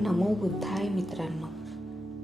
नमो बुद्धाय मित्रांनो.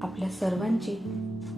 आपल्या सर्वांचे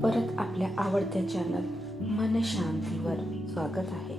परत आपल्या आवडत्या चॅनल मन शांतीवर स्वागत आहे.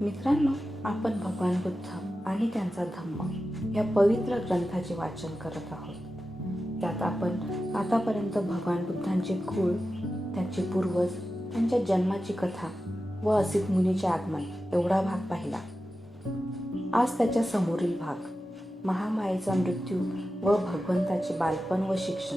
मित्रांनो आपण भगवान बुद्ध आणि त्यांचा धम्म या पवित्र ग्रंथाचे वाचन करत आहोत. त्यात आपण आतापर्यंत भगवान बुद्धांचे कुळ त्यांचे पूर्वज त्यांच्या जन्माची कथा व असित मुनीचे आगमन एवढा भाग पाहिला. आज त्याच्या समोरील भाग महामायेचा मृत्यू व भगवंताचे बालपण व शिक्षण.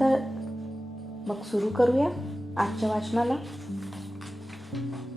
तर मग सुरू करूया आजच्या वाचनाला?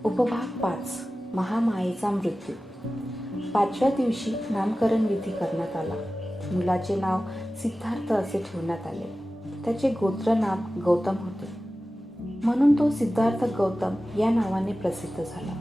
उपभाग पाच महामायेचा मृत्यू. पाचव्या दिवशी नामकरण विधी करण्यात आला. मुलाचे नाव सिद्धार्थ असे ठेवण्यात आले. त्याचे गोत्र नाम गौतम होते. म्हणून तो सिद्धार्थ गौतम या नावाने प्रसिद्ध झाला.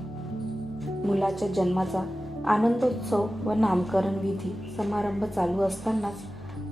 मुलाच्या जन्माचा आनंदोत्सव व नामकरण विधी समारंभ चालू असतानाच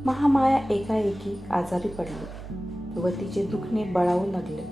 महामाया एकाएकी आजारी पडली. व तिचे दुखणे बळावू लागले.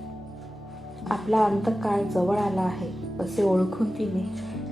आपला अंतकाळ जवळ आला आहे असे ओळखून तिने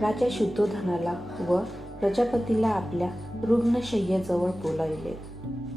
राजा शुद्धोधनाला व प्रजापतीला आपल्या रुग्णशय्येजवळ बोलाविले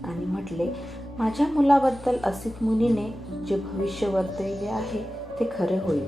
आणि म्हटले माझ्या मुलाबद्दल असित मुनीने जे भविष्य वर्तविले आहे ते खरे होईल.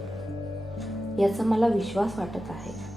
याचा मला विश्वास वाटत आहे.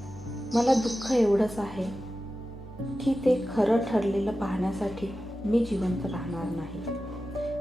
मला दुःख एवढंच आहे की ते खरं ठरलेलं पाहण्यासाठी मी जिवंत राहणार नाही.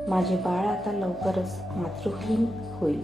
माझे बाळ आता लवकरच मातृहीन होईल.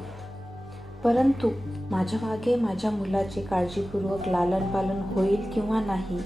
परंतु माझ्या मागे माझ्या मुलाचे काळजीपूर्वक लालन पालन होईल किंवा नाही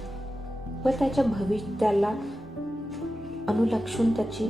व त्याच्या भविष्याला अनुलक्षून त्याची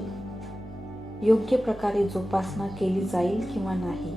योग्य प्रकारे जोपासना केली जाईल किंवा नाही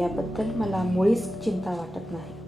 याबद्दल मला मुळीच चिंता वाटत नाही.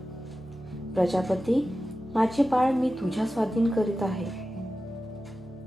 प्रजापती माझे बाळ मी तुझ्या स्वाधीन करीत आहे.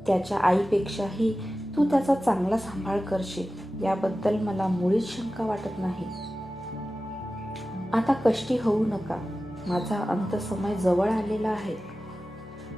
त्याच्या आईपेक्षाही तू त्याचा चांगला सांभाळ करशील याबद्दल मला मुळीच शंका वाटत नाही. आता कष्टी होऊ नका. माझा अंतसमय जवळ आलेला आहे.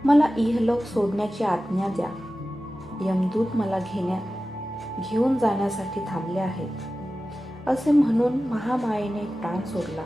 मला इहलोक सोडण्याची आज्ञा द्या. यमदूत मला घेण्या घेऊन जाण्यासाठी थांबले आहेत. असे म्हणून महामायेने प्राण सोडला.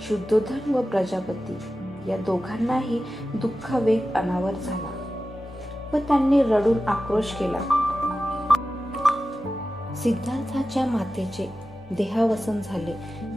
शुद्धोधन व प्रजापती या दोघांनाही दुःखावेग अनावर झाला व त्यांनी रडून आक्रोश केला. सिद्धार्थाच्या मातेचे देहावसन झाले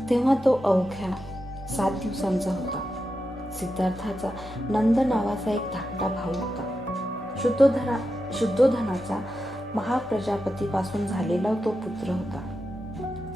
तेव्हा तो अवघ्या सात दिवसांचा होता. सिद्धार्थाचा नंद नावाचा एक धाकटा भाऊ होता. शुद्धोधना शुद्धोधनाचा महाप्रजापतीपासून झालेला तो पुत्र होता.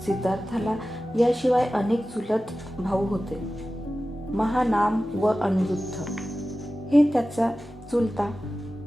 सिद्धार्थाला याशिवाय अनेक चुलत भाऊ होते. महानाम व अनिरुद्ध. हे त्याचा चुलता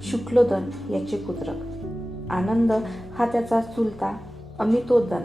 शुक्लोदन याचे पुत्र. आनंद हा त्याचा चुलता अमितोदन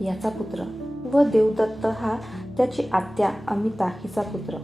याचा पुत्र व देवदत्त हा त्याची आत्या अमिता हिचा पुत्र.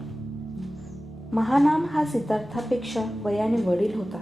महानाम हा सिद्धार्थापेक्षा वयाने वडील होता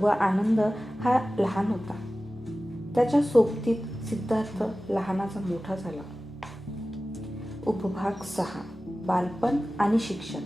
व आनंद हा लहान होता. त्याच्या सोबतीत सिद्धार्थ लहानाचा मोठा झाला. उपभाग सहा. बालपण आणि शिक्षण.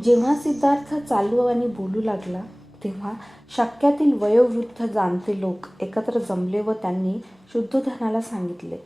जेव्हा सिद्धार्थ चालू आणि बोलू लागला तेव्हा शाक्यातील वयोवृद्ध जाणते लोक एकत्र जमले व त्यांनी शुद्धोधनाला सांगितले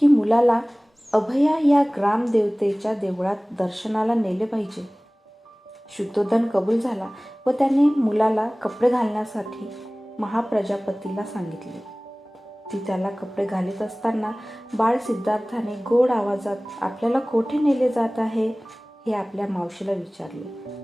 की मुलाला अभया या ग्रामदेवतेच्या देवळात दर्शनाला नेले पाहिजे. शुद्धोधन कबूल झाला व त्याने मुलाला कपडे घालण्यासाठी महाप्रजापतीला सांगितले. ती त्याला कपडे घालीत असताना बाळ सिद्धार्थाने गोड आवाजात आपल्याला कोठे नेले जात आहे हे आपल्या मावशीला विचारले.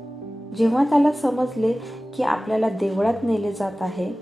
जेव्हा त्याला समजले की आपल्याला देवळात नेले जात आहे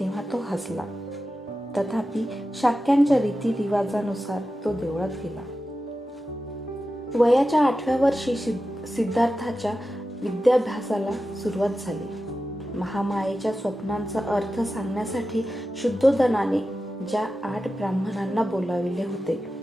तेव्हा तो हसला. तथापि शाक्यांच्या रीतिरिवाजानुसार तो देवळात गेला. वयाच्या आठव्या वर्षी सिद्धार्थाच्या विद्याभ्यासाला सुरुवात झाली. महामायेच्या स्वप्नांचा अर्थ सांगण्यासाठी शुद्धोदनाने ज्या आठ ब्राह्मणांना बोलाविले होते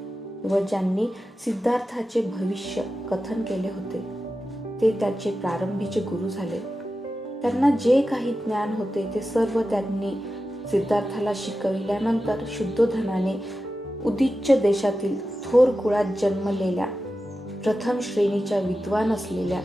व ज्यांनी सिद्धार्थाचे भविष्य कथन केले होते ते त्याचे प्रारंभीचे गुरु झाले. त्यांना जे काही ज्ञान होते ते सर्व त्यांनी सिद्धार्थाला शिकविल्यानंतर शुद्धोधनाने उदिच्च देशातील थोर कुळात जन्मलेल्या प्रथम श्रेणीच्या विद्वान असलेल्या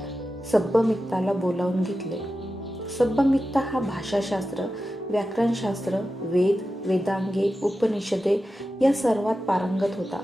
सब्बमित्ताला बोलावून घेतले. सब्बमित्ता हा भाषाशास्त्र व्याकरणशास्त्र वेद वेदांगे उपनिषदे या सर्वात पारंगत होता.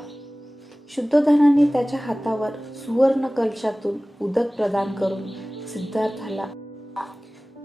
शुद्धोधनाने त्याच्या हातावर सुवर्ण कलशातून उदक प्रदान करून सिद्धार्थाला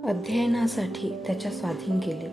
अध्ययनासाठी त्याच्या स्वाधीन केले.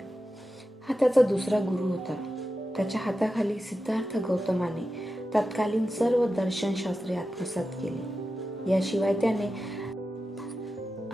हा त्याचा दुसरा गुरु होता. त्याच्या हाताखाली सिद्धार्थ गौतमाने तत्कालीन सर्व दर्शनशास्त्रे आत्मसात केली. याशिवाय त्याने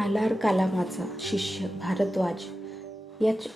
आलार कालामाचा शिष्य भारद्वाज याच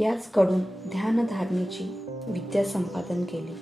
याचकडून ध्यानधारणेची विद्या संपादन केली.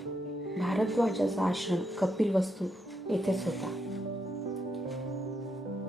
भारद्वाजाचा आश्रम कपिल वस्तू येथेच होता.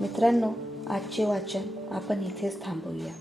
मित्रांनो आजचे वाचन आपण इथेच थांबवूया.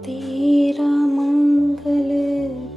तेरा मंगल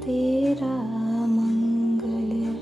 तेरा मंगल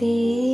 तेरा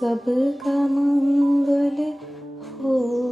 सब सबका मंगल हो।